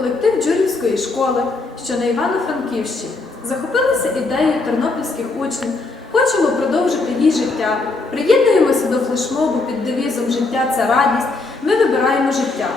колектив Джурівської школи, що на Івано-Франківщині. Захопилися ідеєю тернопільських учнів. Хочемо продовжити її життя. Приєднуємося до флешмобу під девізом Життя це радість. Ми вибираємо життя.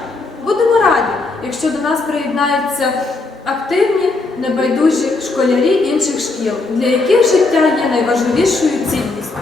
Будемо раді, якщо до нас приєднаються активні, небайдужі школярі інших шкіл, для яких життя є найважливішою цінністю.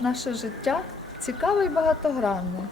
Наше життя цікаве і багатогранне.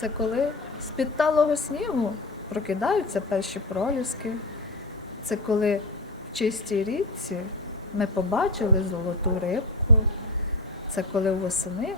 Це коли з-під талого снігу прокидаються перші проліски. Це коли в чистій річці ми побачили золоту рибку. Це коли восени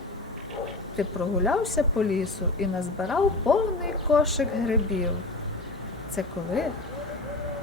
ти прогулявся по лісу і назбирав повний кошик грибів. Це коли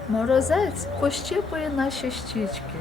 морозець пощипує наші щічки.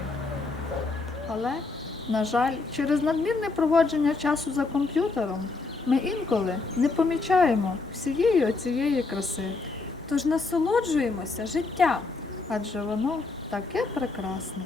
Але, на жаль, через надмірне проводження часу за комп'ютером ми інколи не помічаємо всієї оцієї краси, Тож насолоджуємося життям. адже воно таке прекрасне.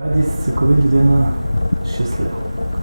Радість це коли людина щаслива,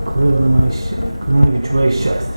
коли вона має відчуває щастя.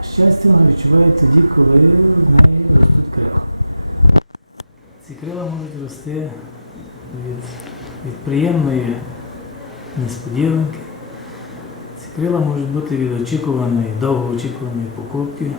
А щастя вона відчуває тоді, коли в неї ростуть крила. Ці крила можуть рости від, від приємної несподіванки. Ці крила можуть бути від очікуваної, довгоочікуваної покупки.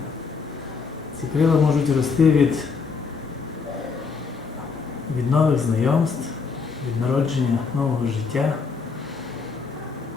Ці крила можуть рости від, від нових знайомств від народження нового життя,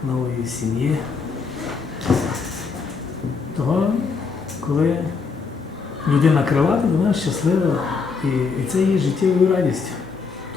нової сім'ї. Того, коли людина крилата, вона щаслива і, і це є життєвою радістю.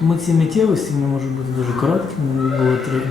Тому ці миттєвості вони можуть бути дуже короткі, вони можуть бути тр-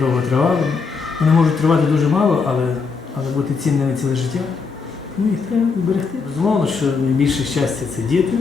вони можуть тривати дуже мало, але, але бути цінними ціле життя. Тому їх треба берегти. Безумовно, що найбільше щастя це діти.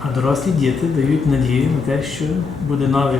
А дорослі діти дають надію на те, що буде нова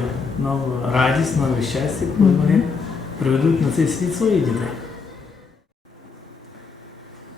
радість, нове щастя, коли вони приведуть на цей світ своїх дітей.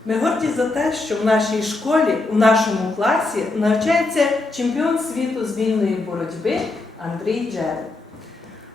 Ми горді за те, що в нашій школі, у нашому класі навчається чемпіон світу з вільної боротьби Андрій Джерел.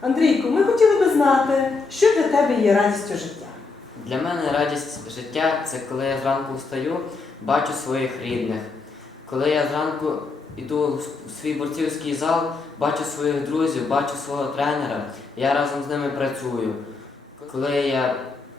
Андрійку, ми хотіли би знати, що для тебе є радістю життя. Для мене радість життя це коли я зранку встаю, бачу своїх рідних. Коли я зранку йду в свій борцівський зал, бачу своїх друзів, бачу свого тренера, я разом з ними працюю. Коли я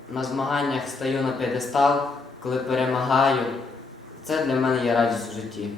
на змаганнях стаю на п'єдестал, коли перемагаю, це для мене є радість у житті.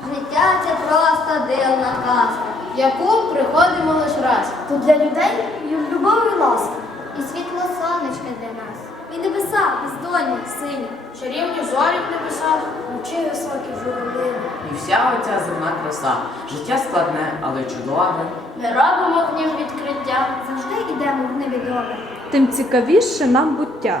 Життя це просто дивна казка, яку приходимо лише раз. Тут для людей є любов і ласка, і світло сонечка для нас, і небеса бездонні, сині, чарівні зорі в небесах, лучі високі журавлини. І вся оця земна краса. Життя складне, але чудове. Ми робимо в нім відкриття, завжди йдемо в невідоме. Тим цікавіше нам буття.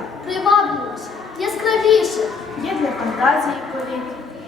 Привабливіше, яскравіше, є для фантазії політ.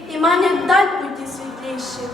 І манять даль путі світліші.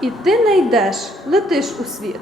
І ти не йдеш, летиш у світ.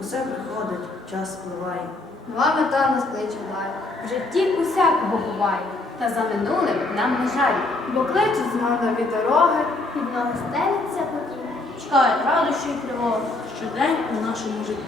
Усе приходить, час спливає. Нова мета нас кличе далі. В житті усякого буває, та за минулим нам не жаль, бо кличуть з нові дороги, під ноги стеляться потім, чекають радощі і тривоги. Щодень у нашому житті.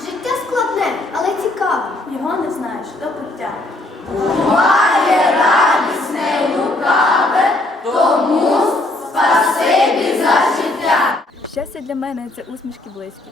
Життя складне, але цікаве, його не знаєш до пуття. Щастя для мене це усмішки близькі.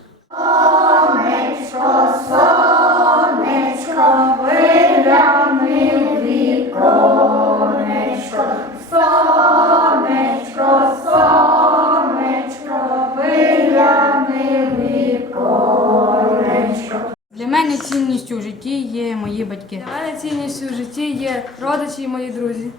Для мене цінністю у житті є мої батьки. Для мене цінністю у житті є родичі і мої друзі.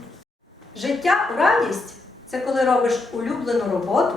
Життя у радість це коли робиш улюблену роботу,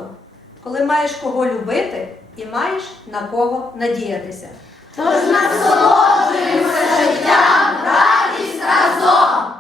коли маєш кого любити і маєш на кого надіятися. Тож насолоджуємося життям, радість разом!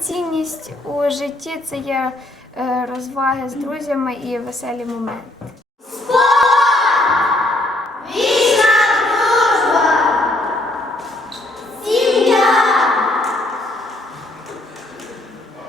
Цінність у житті це є е, розваги з друзями і веселі моменти.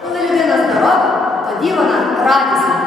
Коли людина здорова, тоді вона радісна.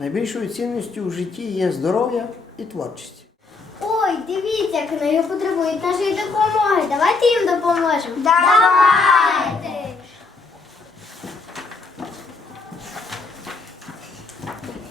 Найбільшою цінністю у житті є здоров'я і творчість. Ой, дивіться, книги потребують нашої допомоги. Давайте їм допоможемо. Давайте!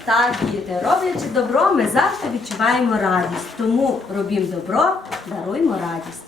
Так, діти, роблячи добро, ми завжди відчуваємо радість. Тому робім добро, даруймо радість.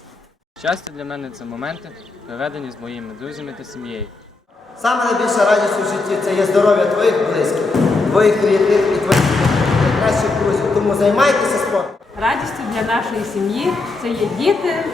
Щастя для мене це моменти, проведені з моїми друзями та сім'єю. Саме найбільша радість у житті це є здоров'я твоїх близьких, твоїх рідних і твоїх найкращих друзів. Тому займайтеся спортом. Радістю для нашої сім'ї це є діти,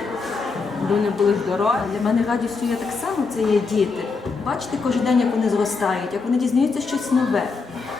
вони були здорові. Для мене радістю є так само це є діти. Бачите кожен день, як вони зростають, як вони дізнаються щось нове.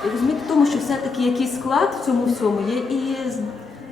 І розуміти в тому, що все-таки якийсь склад в цьому всьому є і з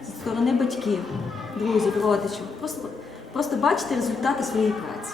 зі сторони батьків, друзів, родичів. Просто, просто бачити результати своєї праці.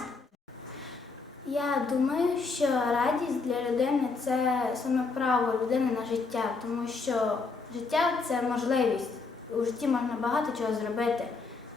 Я думаю, що радість для людини це саме право людини на життя, тому що життя це можливість. У житті можна багато чого зробити,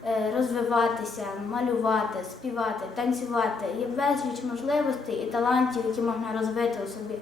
Е, розвиватися, малювати, співати, танцювати. Є безліч можливостей і талантів, які можна розвити у собі.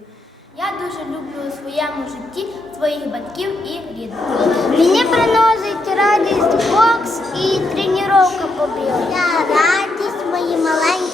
Я дуже люблю у своєму житті своїх батьків і рідних. Мені приносить радість бокс і тренування побігати. Радість мої маленькі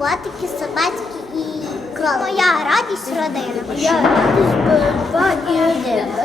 котики, собачки і кролики. Моя радість родина. Моя радість боротьба і родина.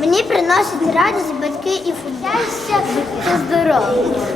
Мені приносять радість батьки і футбол. Щастя це здоров'я.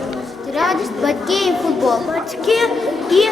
Радість батьки і футбол. Батьки і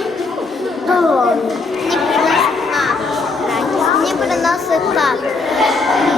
здоров'я. Мені приносить мама радість. Мені приносить тато.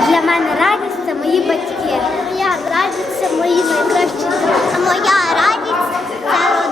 Для мене радість це мої батьки. Моя радість це мої найкращі друзі. Моя радість це.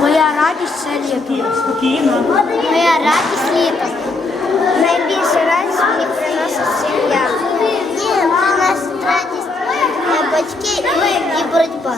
Моя радість це літо. Спокійно. Моя радість літо. Найбільше радість мені приносить сім'я. Мені приносить радість батьки і, і боротьба.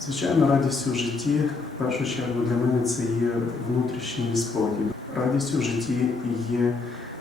Звичайно, радість у житті в першу чергу для мене це є внутрішній спокій. Радість у житті є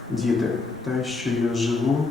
діти. Те, що я живу,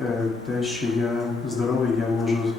е, те, що я здоровий, я можу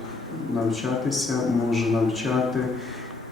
навчатися, можу навчати.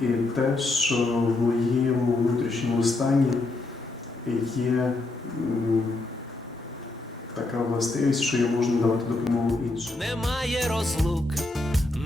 І те, що в моєму внутрішньому стані є така властивість, що я можу давати допомогу іншим. Немає розлук,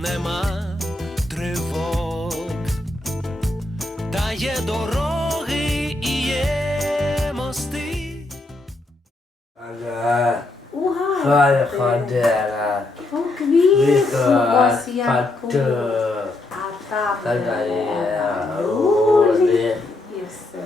нема тривог, та є дороги Уга! Ходила, У вас. Пату, А там Кадая, І все.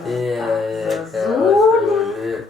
Зазулі.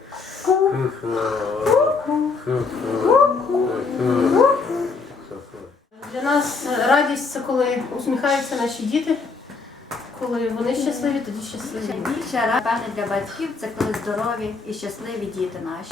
Для нас радість це коли усміхаються наші діти. Коли вони щасливі, тоді щасливі. Більша радість, певне, для батьків це коли здорові і щасливі діти наші.